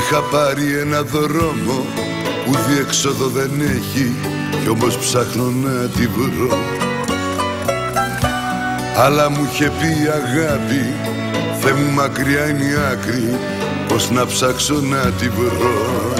Είχα πάρει ένα δρόμο που διέξοδο δεν έχει κι όμως ψάχνω να τη βρω. Αλλά μου είχε πει αγάπη Θε μου μακριά είναι η άκρη Πως να ψάξω να τη βρω.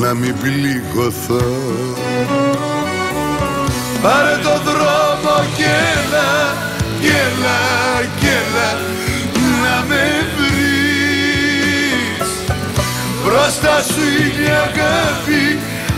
Να μην πληγωθώ Πάρε το δρόμο και έλα, Μπροστά σου είναι η αγάπη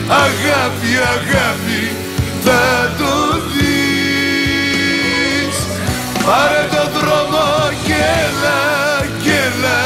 Αγάπη, αγάπη Θα το δεις. Πάρε το δρόμο και έλα, και έλα,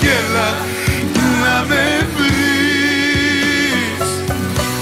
και έλα Να με βρεις.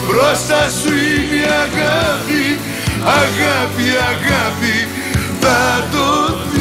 Μπροστά σου είναι η αγάπη Αγάπη, αγάπη Θα το δεις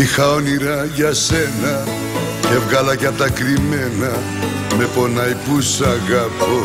Είχα όνειρα για σένα και έβγαλα κι απ' τα κρυμμένα. Με πονάει που σ' αγαπώ.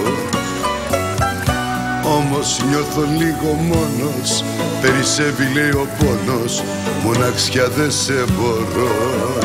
Όμως νιώθω λίγο μόνος. Περισσεύει λέει ο πόνος. Μοναξιά δεν σε μπορώ.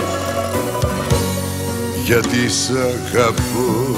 Γιατί σ' αγαπώ.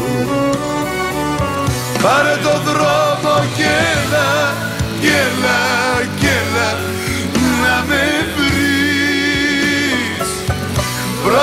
Πάρε το δρόμο και έλα, και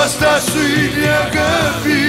Μπροστά σου είναι η αγάπη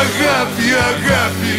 Αγάπη, αγάπη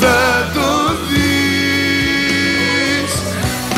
Θα το δεις.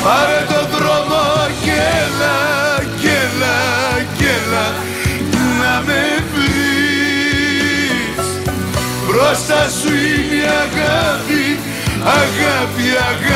Πάρε το δρόμο και έλα, και έλα, και έλα Να με βρεις. Μπροστά σου είναι η αγάπη Αγάπη, αγάπη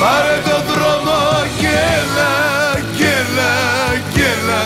Πάρε το δρόμο και έλα, και έλα, και έλα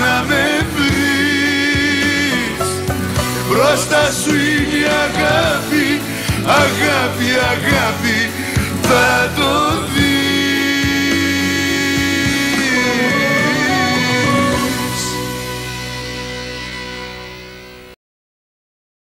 Να με βρεις Μπροστά σου είναι η αγάπη Αγάπη, αγάπη